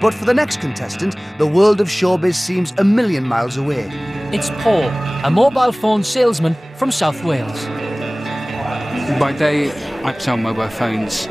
But for the next contestant, the world of showbiz seems a million miles away. It's Paul, a mobile phone salesman from South Wales. By day, I sell mobile phones.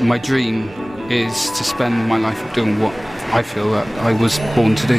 My dream is to spend my life doing what I feel that I was born to do.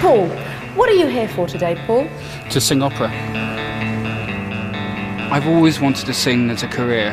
Paul, what are you here for today, Paul? To sing opera. I've always wanted to sing as a career.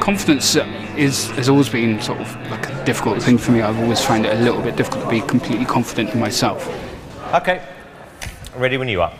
Confidence uh, is has always been sort of like a difficult thing for me. I've always found it a little bit difficult to be completely confident in myself. Okay. Ready when you are.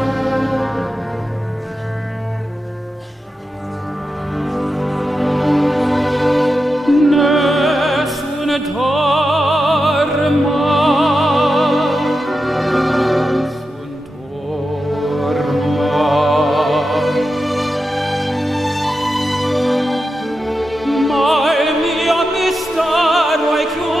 Mistero è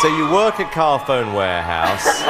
So you work at Carphone Warehouse.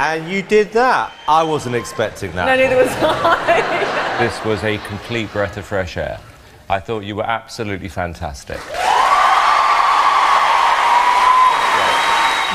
and you did that. I wasn't expecting that. No, neither was I. This was a complete breath of fresh air. I thought you were absolutely fantastic.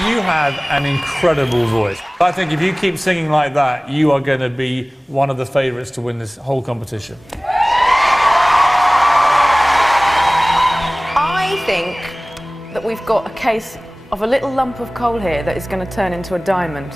You have an incredible voice. I think if you keep singing like that, you are going to be one of the favourites to win this whole competition. I think that we've got a case of a little lump of coal here that is going to turn into a diamond.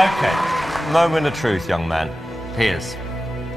Okay. Moment of truth, young man. Piers.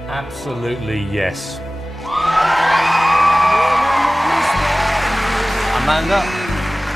Absolutely yes. Amanda.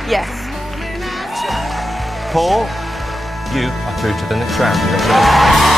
Yes. Paul. You are through to the next round.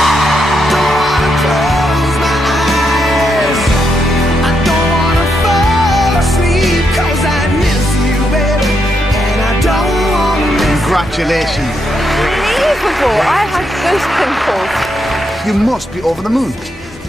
Congratulations. Unbelievable. I had goose pimples. You must be over the moon.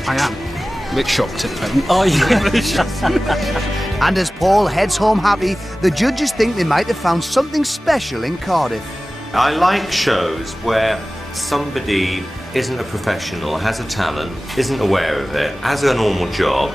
I am a bit shocked at the moment. Oh, yeah. And as Paul heads home happy, the judges think they might have found something special in Cardiff. I like shows where somebody isn't a professional, has a talent, isn't aware of it, has a normal job,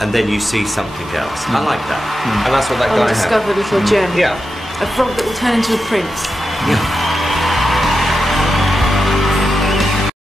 and then you see something else. I mm. like that. Mm. And that's what that guy had. a little mm. gem. Yeah. A frog that will turn into a prince. Yeah.